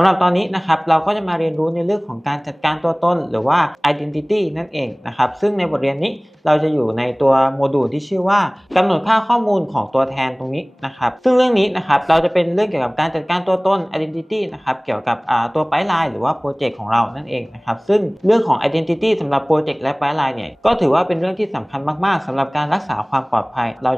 สำหรับตอนนี้นะครับเราก็จะมาเรียนรู้ในเรื่องของการจัดการตัวตน หรือว่า identity นั่นเองนะครับซึ่งในบทเรียนนี้ เราจะอยู่ในตัวโมดูลที่ชื่อว่ากำหนดค่าข้อมูลของตัวแทนตรงนี้นะครับ ซึ่งเรื่องนี้นะครับเราจะเป็นเรื่องเกี่ยวกับการจัดการตัวตน identity นะครับเกี่ยวกับตัวไปไลน์หรือว่าโปรเจกต์ของเรานั่นเองนะครับซึ่งเรื่องของ identity สำหรับโปรเจกต์และไปไลน์เนี่ยก็ถือว่าเป็นเรื่องที่สำคัญมากๆสำหรับการรักษาความปลอดภัย เรา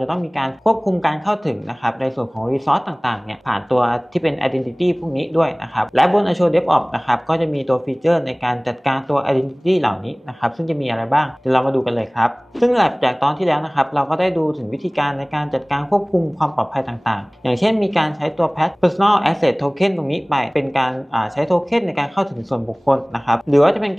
จะต้องมีการควบคุมการเข้าถึงนะครับในส่วนของ resource ต่างๆเนี่ยผ่านตัวที่เป็น identity พวกนี้ด้วยนะครับและบน Azure DevOps นะครับก็จะมีตัวฟีเจอร์ในการจัดการตัว identity เหล่านี้นะครับซึ่งจะมีอะไรบ้างเดี๋ยวเรามาดูกันเลยครับซึ่งหลังจากตอนที่แล้วนะครับ เราก็ได้ดูถึงวิธีการในการจัดการควบคุมความปลอดภัยต่างๆ อย่างเช่นมีการใช้ตัว PAT Personal Access Token ตรงนี้ไป เป็นการใช้โทเค็นในการเข้าถึงส่วนบุคคลนะครับ หรือว่าจะเป็น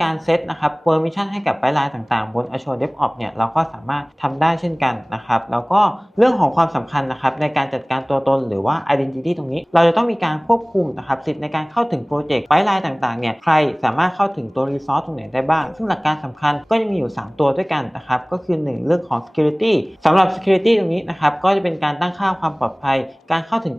การเซตนะครับ permission ให้กับไ i ไลน์ต่างๆ บน Azure DevOps เนี่ยเราก็สามารถทำได้เช่นกันนะครับ แล้วก็เรื่องของความสำคัญนะครับในการจัดการตัวตนหรือว่า identity ตรงนี้ เราจะต้องมีการควบคุมนะครับสิทธิ์ในการเข้าถึงโปรเจกต์ไ i ไลน์ต่างๆเนี่ยใครสามารถเข้าถึงตัว resource ตรงไหนได้บ้าง ซึ่งหลักการสำคัญก็จะมีอยู่ 3 ตัวด้วยกันนะครับก็คือ 1 เรื่องของ security สำหรับ security ตรงนี้นะครับ ก็จะเป็นการตั้งค่าความปลอดภัย การเข้าถึง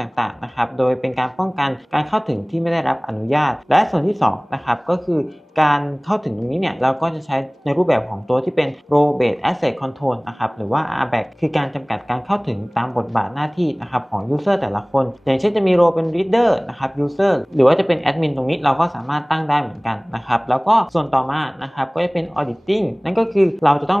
ต่างๆนะครับ โดยเป็นการป้องกันการเข้าถึงที่ไม่ได้รับอนุญาต และส่วนที่2นะครับ ก็คือการเข้าถึงตรงนี้เนี่ย เราก็จะใช้ในรูปแบบของตัวที่เป็น role based asset control นะครับ หรือว่า RBAC คือการจำกัดการเข้าถึงตามบทบาทหน้าที่นะครับของ user แต่ละคน อย่างเช่นจะมี role เป็น reader นะครับ user หรือว่าจะเป็น admin ตรงนี้เราก็สามารถตั้งได้เหมือนกันนะครับ แล้วก็ส่วนต่อมานะครับ ก็จะเป็น auditing นั่นก็คือเราจะต้อ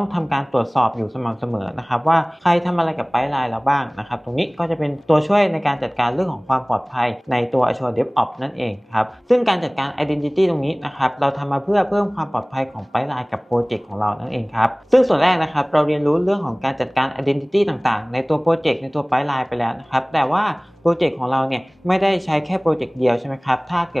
งทำการตรวจสอบอยู่สม่ำเสมอนะครับว่าใครทำอะไรกับไ i ไลน์เราบ้างนะครับตรงนี้ก็จะเป็นตัวช่วยในการจัดการเรื่องของความปลอดภัยในตัว Azure DevOps นั่นเองครับซึ่งการจัดการ identity ตรงนี้นะครับเราทำมาเพื่อเพิ่มความปลอดภัยของไ i ไลน์กับโปรเจกต์ของเรานั่นเองครับซึ่งส่วนแรกนะครับเราเรียนรู้เรื่องของการจัดการ identity ต่างๆ ในตัวโปรเจกต์ในตัวไ i ไลน์ไปแล้วนะครับแต่ว่าโปรเจกต์ของเราเนี่ยไม่ได้ใช้แค่โปรเจกต์เดียวใช่ไหมครับ ถ้าเกิ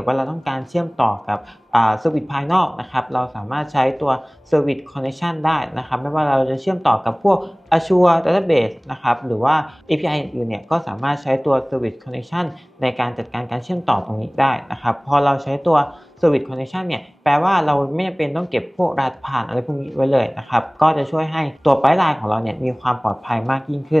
ดว่าเราต้องการเชื่อมต่อกับเซอร์วิสภายนอกนะครับ เราสามารถใช้ตัว Service Connection ได้นะครับ ไม่ว่าเราจะเชื่อมต่อกับพวก Azure Database นะครับหรือว่า API อื่นๆเนี่ยก็สามารถใช้ตัว Service Connection ในการจัดการการเชื่อมต่อตรงนี้ได้นะครับพอเราใช้ตัว Service Connection เนี่ยแปลว่าเราไม่จำเป็นต้องเก็บพวกรหัสผ่านอะไรพวกนี้ไว้เลยนะครับก็จะช่วยให้ตัวไ i ไลน์ของเราเนี่ยมีความปลอดภัยมากยิ่งขึ้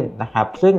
นนะครับซึ่ง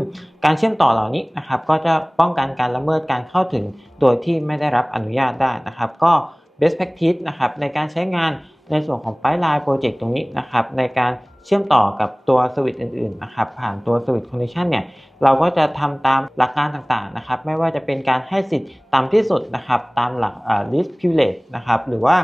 การเชื่อมต่อเหล่านี้นะครับก็จะป้องกันการละเมิดการเข้าถึงโดยที่ไม่ได้รับอนุญาตได้นะครับก็ best practice นะครับในการใช้งาน ในส่วนของ p i p e l i n e Project ตรงนี้นะครับในการเชื่อมต่อกับตัวสวิตอื่นๆนะครับผ่านตัวสวิต connection เนี่ยเราก็จะทำตามหลักการต่างๆนะครับไม่ว่าจะเป็นการให้สิทธิ์ต่ำที่สุดนะครับตามหลัก list privilege นะครับหรือว่า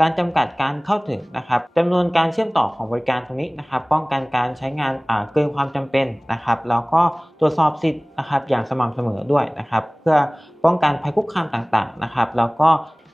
การจำกัดการเข้าถึงนะครับจำนวนการเชื่อมต่อของบริการตรงนี้นะครับป้องกันการใช้งานเกินความจำเป็นนะครับแล้วก็ตรวจสอบสิทธิ์นะครับอย่างสม่ำเสมอด้วยนะครับเพื่อป้องกันภัยคุกคามต่างๆนะครับแล้วก็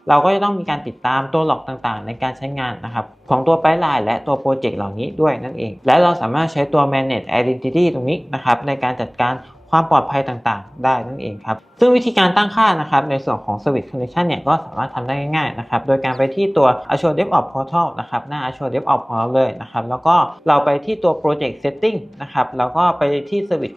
เราก็จะต้องมีการติดตามตัวหลอกต่างๆ ในการใช้งานนะครับของตัวไ i ไลายและตัวโปรเจกต์เหล่านี้ด้วยนั่นเอง และเราสามารถใช้ตัว manage identity ตรงนี้นะครับในการจัดการ ความปลอดภัยต่างๆ ได้นั่นเองครับ ซึ่งวิธีการตั้งค่านะครับในส่วนของ Service Connection เนี่ยก็สามารถทำได้ง่ายๆนะครับ โดยการไปที่ตัว Azure DevOps Portal นะครับหน้า Azure DevOps ของเราเลยนะครับ แล้วก็เราไปที่ตัว Project Setting นะครับ แล้วก็ไปที่ Service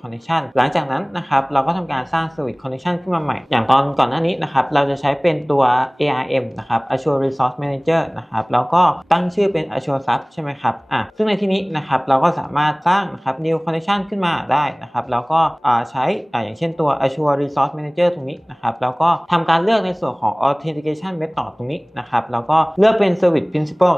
Connection หลังจากนั้นนะครับเราก็ทำการสร้าง Service Connection ขึ้นมาใหม่ อย่างตอนก่อนหน้านี้นะครับเราจะใช้เป็นตัว ARM นะครับ Azure Resource Manager นะครับแล้วก็ตั้งชื่อเป็น Azure Sub ใช่ไหมครับอะซึ่งในที่นี้นะครับเราก็สามารถสร้างนะครับ New Connection ขึ้นมาได้นะครับแล้วก็อ่าใช้ออย่างเช่นตัว Azure Resource Manager ตรงนี้นะครับแล้วก็ทำการเลือกในส่วนของ Authentication Method ตรงนี้นะครับแล้วก็เลือกเป็น Service Principal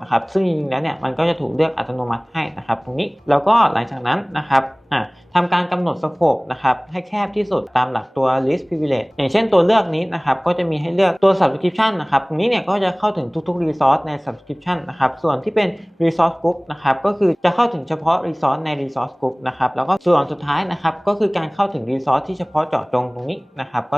นะครับซึ่งจริงๆแล้วเนี่ยมันก็จะถูกเลือกอัตโนมัติให้นะครับตรงนี้แล้วก็หลังจากนั้นนะครับอะทำการกำหนดสโคปนะครับให้แคบที่สุดตามหลักตัว list privilege อย่างเช่นตัวเลือกนี้นะครับก็จะมีให้เลือกตัว subscription นะครับตรงนี้เนี่ยก็จะเข้าถึงทุกๆ resource ใน subscription นะครับส่วนที่เป็น resource group นะครับก็คือจะเข้าถึงเฉพาะ resource ใน resource group นะครับแล้วก็ส่วนสุดท้ายนะครับก็คือการเข้าถึง resource ที่เฉพาะเจาะจงตรงนี้นะครับก็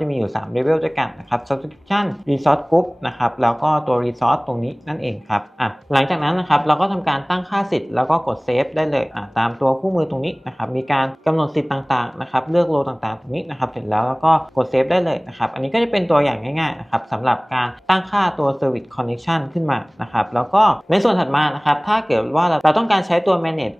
จะมีอยู่3 level ด้วยกันนะครับ subscription resource group นะครับแล้วก็ตัว resource ตรงนี้นั่นเองครับอะหลังจากนั้นนะครับเราก็ทำการตั้งค่าสิทธิ์แล้วก็กด save ได้เลยอะตามตัวคู่มือตรงนี้นะครับมีการกำหนดสิทธิ์ต่างๆนะครับเลือกโลต่างๆตรงนี้นะครับเสร็จแล้วแล้วก็กดเซฟได้เลยนะครับอันนี้ก็จะเป็นตัวอย่างง่ายๆนะครับสำหรับการตั้งค่าตัว Service Connection ขึ้นมานะครับแล้วก็ในส่วนถัดมานะครับถ้าเกิดว่าเราต้องการใช้ตัว Manage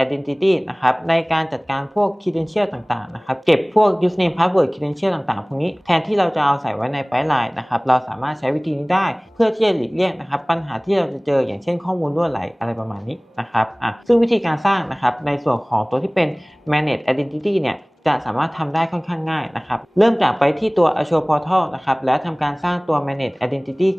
Identity นะครับในการจัดการพวก Credential ต่างๆนะครับเก็บพวก Username Password Credential ต่างๆพวกนี้แทนที่เราจะเอาใส่ไว้ใน Pipeline นะครับเราสามารถใช้วิธีนี้ได้ เพื่อที่จะหลีกเลี่ยงนะครับปัญหาที่เราจะเจออย่างเช่นข้อมูลรั่วไหลอะไรประมาณนี้นะครับอะซึ่งวิธีการสร้างนะครับในส่วนของตัวที่เป็น manage identity เนี่ยจะสามารถทำได้ค่อนข้างง่ายนะครับ เริ่มจากไปที่ตัว Azure Portal นะครับ แล้วทำการสร้างตัว Manage Identity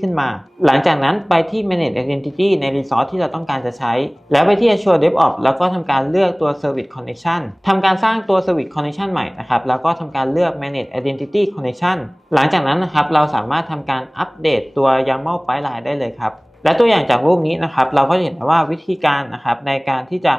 ขึ้นมา หลังจากนั้นไปที่ Manage Identity ใน Resource ที่เราต้องการจะใช้ แล้วไปที่ Azure DevOps แล้วก็ทำการเลือกตัว Service Connection ทำการสร้างตัว Service Connection ใหม่นะครับ แล้วก็ทำการเลือก Manage Identity Connection หลังจากนั้นนะครับ เราสามารถทำการอัปเดตตัว YAML pipeline ได้เลยครับ และตัวอย่างจากรูปนี้นะครับ เราก็จะเห็นว่าวิธีการนะครับในการที่จะ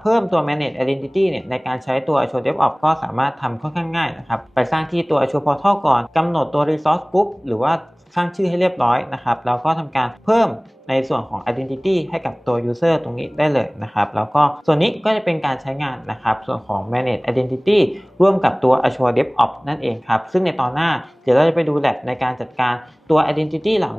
เพิ่มตัว manage identity เนี่ยในการใช้ตัว Azure DevOps ก็สามารถทำค่อนข้างง่ายนะครับไปสร้างที่ตัว Azure Portal ก่อนกำหนดตัว resource group หรือว่าสร้างชื่อให้เรียบร้อยนะครับแล้วก็ทำการเพิ่มในส่วนของ identity ให้กับตัว user ตรงนี้ได้เลยนะครับ แล้วก็ส่วนนี้ก็จะเป็นการใช้งานนะครับ ส่วนของ manage identity ร่วมกับตัว Azure DevOps นั่นเองครับ ซึ่งในตอนหน้าเดี๋ยวเราจะไปดู lab ในการจัดการตัว identity เหล่า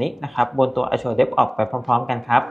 นี้นะครับบนตัว Azure DevOps ไปพร้อม ๆ กันครับ